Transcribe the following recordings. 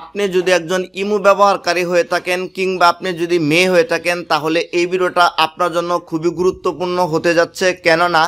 আপনি যদি একজন ইমু ব্যবহারকারী হয়ে থাকেন কিংবা আপনি যদি মেয়ে হয়ে থাকেন, তাহলে এই ভিডিওটা আপনার জন্য খুবই গুরুত্বপূর্ণ হতে যাচ্ছে। কেননা,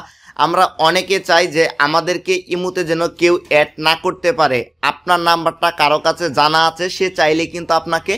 আমরা অনেকে চাই যে আমাদেরকে ইমুতে যেন কেউ অ্যাড না করতে পারে। আপনার নাম্বারটা কারও কাছে জানা আছে, সে চাইলে কিন্তু আপনাকে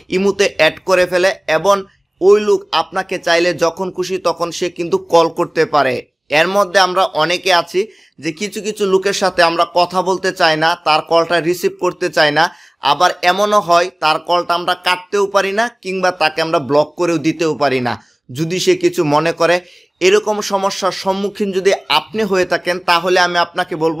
ইমুতে অ্যাড করে ফেলে এবং ওই লোক আপনাকে চাইলে যখন খুশি তখন সে কিন্তু কল করতে পারে। এর মধ্যে আমরা অনেকে আছি যে কিছু কিছু লোকের সাথে আমরা কথা বলতে চাই না, তার কলটা রিসিভ করতে চাই না। আবার এমনও হয়, তার কলটা আমরা কাটতেও পারি না, কিংবা তাকে আমরা ব্লক করেও দিতেও পারি না। যদি সে কিছু মনে করে, এরকম সমস্যার সম্মুখীন যদি আপনি হয়ে থাকেন, তাহলে আমি আপনাকে বলব,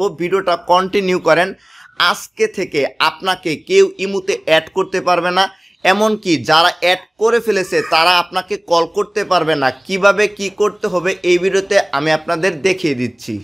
ভিডিওটা কন্টিনিউ করেন। আজকে থেকে আপনাকে কেউ ইমুতে অ্যাড করতে পারবে না। এমনকি যারা অ্যাড করে ফেলেছে, তারা আপনাকে কল করতে পারবে না। কীভাবে কি করতে হবে এই ভিডিওতে আমি আপনাদের দেখিয়ে দিচ্ছি।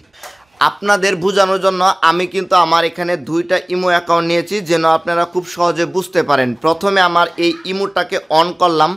আপনাদের বোঝানোর জন্য আমি কিন্তু আমার এখানে দুইটা ইমো অ্যাকাউন্ট নিয়েছি, যেন আপনারা খুব সহজে বুঝতে পারেন। প্রথমে আমার এই ইমোটাকে অন করলাম।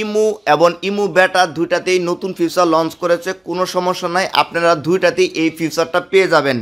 ইমু এবং ইমু বেটা দুইটাতেই নতুন ফিউচার লঞ্চ করেছে, কোনো সমস্যা নাই। আপনারা দুইটাতেই এই ফিউচারটা পেয়ে যাবেন।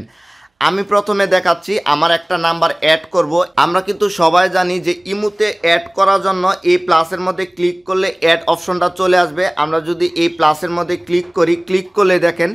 আমি প্রথমে দেখাচ্ছি, আমার একটা নাম্বার অ্যাড করব। আমরা কিন্তু সবাই জানি যে ইমুতে অ্যাড করার জন্য এই প্লাসের মধ্যে ক্লিক করলে অ্যাড অপশনটা চলে আসবে। আমরা যদি এই প্লাসের মধ্যে ক্লিক করি ক্লিক করলে দেখেন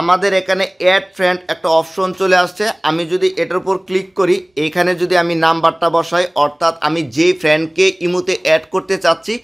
আমাদের এখানে অ্যাড ফ্রেন্ড একটা অপশন চলে আসছে। আমি যদি এটার উপর ক্লিক করি এইখানে যদি আমি নাম্বারটা বসাই, অর্থাৎ আমি যেই ফ্রেন্ডকে ইমুতে অ্যাড করতে চাচ্ছি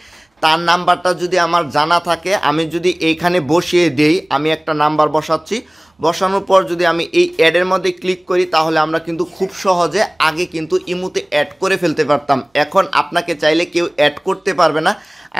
তার নাম্বারটা যদি আমার জানা থাকে, আমি যদি এইখানে বসিয়ে দেই, আমি একটা নাম্বার বসাচ্ছি। বসানোর পর যদি আমি এই অ্যাডের মধ্যে ক্লিক করি, তাহলে আমরা কিন্তু খুব সহজে আগে কিন্তু ইমুতে অ্যাড করে ফেলতে পারতাম। এখন আপনাকে চাইলে কেউ অ্যাড করতে পারবে না।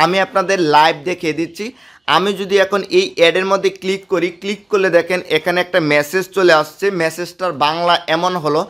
আমি আপনাদের লাইভ দেখিয়ে দিচ্ছি। আমি যদি এখন এই অ্যাডের মধ্যে ক্লিক করি, ক্লিক করলে দেখেন এখানে একটা মেসেজ চলে আসছে। মেসেজটার বাংলা এমন হলো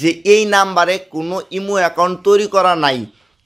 যে, এই নাম্বারে কোনো ইমো অ্যাকাউন্ট তৈরি করা নাই।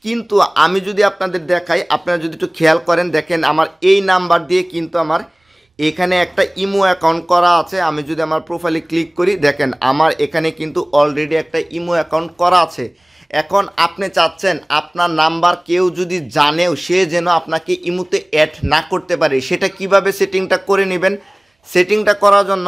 কিন্তু আমি যদি আপনাদের দেখাই, আপনারা যদি একটু খেয়াল করেন, দেখেন আমার এই নাম্বার দিয়ে কিন্তু আমার এখানে একটা ইমো অ্যাকাউন্ট করা আছে। আমি যদি আমার প্রোফাইলে ক্লিক করি, দেখেন আমার এখানে কিন্তু অলরেডি একটা ইমো অ্যাকাউন্ট করা আছে। এখন আপনি চাচ্ছেন আপনার নাম্বার কেউ যদি জানেও, সে যেন আপনাকে ইমুতে অ্যাড না করতে পারে, সেটা কীভাবে সেটিংটা করে নেবেন? সেটিংটা করার জন্য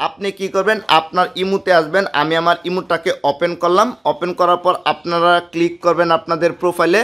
আপনি কি করবেন? আপনার ইমুতে আসবেন। আমি আমার ইমুটাকে ওপেন করলাম। ওপেন করার পর আপনারা ক্লিক করবেন আপনাদের প্রোফাইলে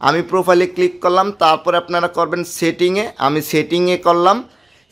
আমি প্রোফাইলে ক্লিক করলাম। তারপরে আপনারা করবেন সেটিংয়ে আমি সেটিংয়ে করলাম।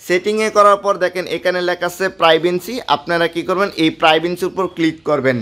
সেটিংয়ে করার পর দেখেন এখানে লেখা আছে প্রাইভেন্সি আপনারা কি করবেন? এই প্রাইভেন্সির উপর ক্লিক করবেন।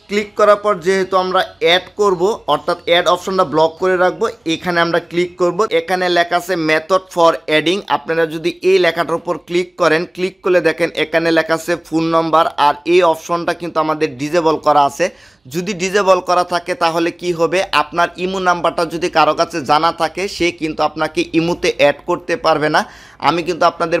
ক্লিক করার পর যেহেতু আমরা অ্যাড করব, অর্থাৎ অ্যাড অপশনটা ব্লক করে রাখব, এখানে আমরা ক্লিক করব। এখানে লেখা আছে মেথড ফর অ্যাডিং আপনারা যদি এই লেখাটার উপর ক্লিক করেন ক্লিক করলে দেখেন এখানে লেখা আছে ফোন নম্বর আর এই অপশনটা কিন্তু আমাদের ডিজেবল করা আছে। যদি ডিজেবল করা থাকে তাহলে কি হবে? আপনার ইমো নাম্বারটা যদি কারও কাছে জানা থাকে, সে কিন্তু আপনাকে ইমুতে অ্যাড করতে পারবে না। আমি কিন্তু আপনাদের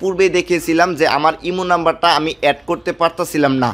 পূর্বেই দেখিয়েছিলাম যে আমার ইমো নাম্বারটা আমি অ্যাড করতে পারতেছিলাম না।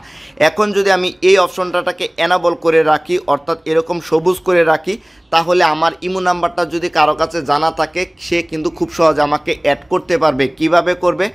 এখন যদি আমি এই অপশনটাকে এনাবল করে রাখি, অর্থাৎ এরকম সবুজ করে রাখি, তাহলে আমার ইমো নাম্বারটা যদি কারও কাছে জানা থাকে, সে কিন্তু খুব সহজে আমাকে অ্যাড করতে পারবে। কীভাবে করবে?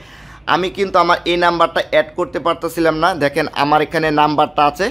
আমি কিন্তু আমার এই নাম্বারটা অ্যাড করতে পারতেছিলাম না। দেখেন, আমার এখানে নাম্বারটা আছে।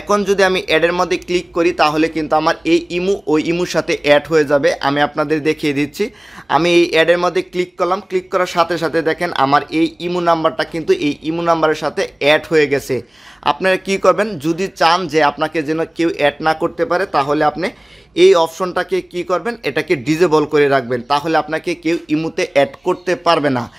এখন যদি আমি অ্যাডের মধ্যে ক্লিক করি, তাহলে কিন্তু আমার এই ইমু, ওই ইমুর সাথে অ্যাড হয়ে যাবে। আমি আপনাদের দেখিয়ে দিচ্ছি। আমি এই অ্যাডের মধ্যে ক্লিক করলাম। ক্লিক করার সাথে সাথে দেখেন, আমার এই ইমু নাম্বারটা কিন্তু এই ইমু নাম্বারের সাথে অ্যাড হয়ে গেছে। আপনারা কি করবেন? যদি চান যে আপনাকে যেন কেউ অ্যাড না করতে পারে, তাহলে আপনি এই অপশনটাকে কি করবেন? এটাকে ডিজেবল করে রাখবেন। তাহলে আপনাকে কেউ ইমুতে অ্যাড করতে পারবে না।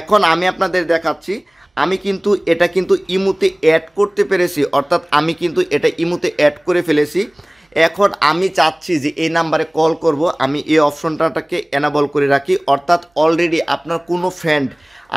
এখন আমি আপনাদের দেখাচ্ছি, আমি কিন্তু এটা কিন্তু ইমুতে অ্যাড করতে পেরেছি, অর্থাৎ আমি কিন্তু এটা ইমুতে অ্যাড করে ফেলেছি। এখন আমি চাচ্ছি যে এই নাম্বারে কল করব, আমি এই অপশনটাকে এনাবল করে রাখি। অর্থাৎ অলরেডি আপনার কোনো ফ্রেন্ড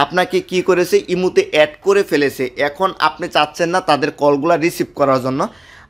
আপনাকে কি করেছে? ইমুতে অ্যাড করে ফেলেছে। এখন আপনি চাচ্ছেন না তাদের কলগুলো রিসিভ করার জন্য।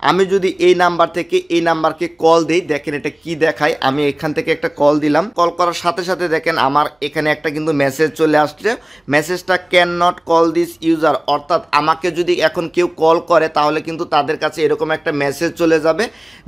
আমি যদি এই নাম্বার থেকে এই নাম্বারকে কল দিই, দেখেন এটা কি দেখায়, আমি এখান থেকে একটা কল দিলাম। কল করার সাথে সাথে দেখেন আমার এখানে একটা কিন্তু মেসেজ চলে আসছে। মেসেজটা can not call this user অর্থাৎ আমাকে যদি এখন কেউ কল করে, তাহলে কিন্তু তাদের কাছে এরকম একটা মেসেজ চলে যাবে।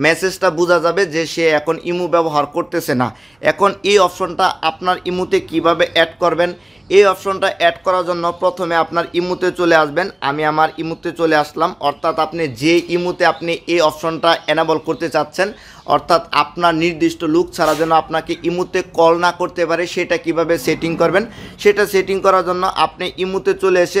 মেসেজটা বোঝা যাবে যে সে এখন ইমু ব্যবহার করতেছে না। এখন এই অপশনটা আপনার ইমুতে কীভাবে অ্যাড করবেন? এই অপশনটা অ্যাড করার জন্য প্রথমে আপনার ইমুতে চলে আসবেন। আমি আমার ইমুতে চলে আসলাম। অর্থাৎ আপনি যে ইমুতে আপনি এই অপশনটা এনাবল করতে চাচ্ছেন, অর্থাৎ আপনার নির্দিষ্ট লুক ছাড়া যেন আপনাকে ইমুতে কল না করতে পারে, সেটা কীভাবে সেটিং করবেন? সেটা সেটিং করার জন্য আপনি ইমুতে চলে এসে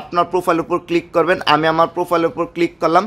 আপনার প্রোফাইলের উপর ক্লিক করবেন। আমি আমার প্রোফাইলের উপর ক্লিক করলাম।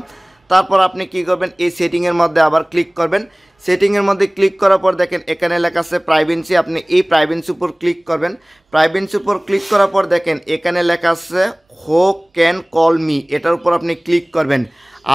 তারপর আপনি কি করবেন? এই সেটিংয়ের মধ্যে আবার ক্লিক করবেন। সেটিংয়ের মধ্যে ক্লিক করার পর দেখেন, এখানে লেখা আছে প্রাইভেন্সি আপনি এই প্রাইভেন্সি উপর ক্লিক করবেন। প্রাইভেন্সি উপর ক্লিক করার পর দেখেন, এখানে লেখা আছে হো ক্যান কল মি এটার উপর আপনি ক্লিক করবেন।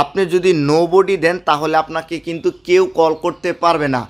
আপনি যদি নো বডি দেন, তাহলে আপনাকে কিন্তু কেউ কল করতে পারবে না।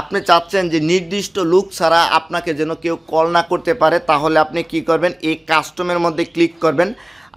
আপনি চাচ্ছেন যে নির্দিষ্ট লুক ছাড়া আপনাকে যেন কেউ কল না করতে পারে, তাহলে আপনি কি করবেন? এই কাস্টমের মধ্যে ক্লিক করবেন।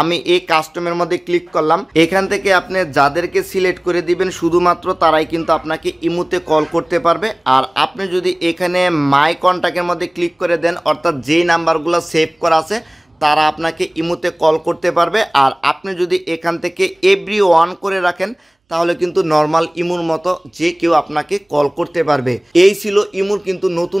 আমি এই কাস্টমের মধ্যে ক্লিক করলাম। এখান থেকে আপনি যাদেরকে সিলেক্ট করে দিবেন, শুধুমাত্র তারাই কিন্তু আপনাকে ইমুতে কল করতে পারবে। আর আপনি যদি এখানে মাই কন্ট্যাক্টের মধ্যে ক্লিক করে দেন, অর্থাৎ যেই নাম্বারগুলো সেভ করা আছে তারা আপনাকে ইমুতে কল করতে পারবে। আর আপনি যদি এখান থেকে এভরি ওয়ান করে রাখেন তাহলে কিন্তু নর্মাল ইমুর মতো যে কেউ আপনাকে কল করতে পারবে। এই ছিল ইমুর কিন্তু নতুন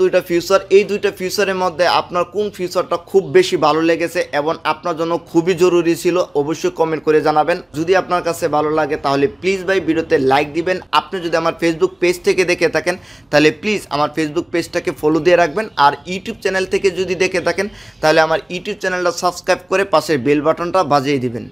দুইটা ফিউচার এই দুইটা ফিউচারের মধ্যে আপনার কোন ফিউচারটা খুব বেশি ভালো লেগেছে এবং আপনার জন্য খুবই জরুরি ছিল অবশ্যই কমেন্ট করে জানাবেন। যদি আপনার কাছে ভালো লাগে তাহলে প্লিজ ভাই ভিডিওতে লাইক দিবেন। আপনি যদি আমার ফেসবুক পেজ থেকে দেখে থাকেন, তাহলে প্লিজ আমার ফেসবুক পেজটাকে ফলো দিয়ে রাখবেন। আর ইউটিউব চ্যানেল থেকে যদি দেখে থাকেন, তাহলে আমার ইউটিউব চ্যানেলটা সাবস্ক্রাইব করে পাশের বেল বাটনটা বাজিয়ে দিবেন।